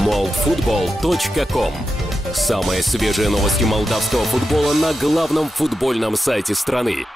moldfootball.com Самые свежие новости молдавского футбола на главном футбольном сайте страны.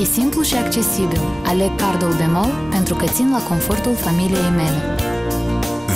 E simplu și accesibil. Aleg cardul Bemol pentru că țin la confortul familiei mele.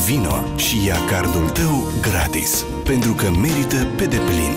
Vino și ia cardul tău gratis, pentru că merită pe deplin.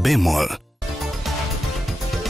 Bemol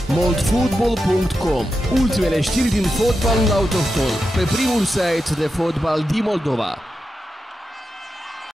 moldfootball.com Ultimele știri din fotbalul autohton Pe primul site de fotbal din Moldova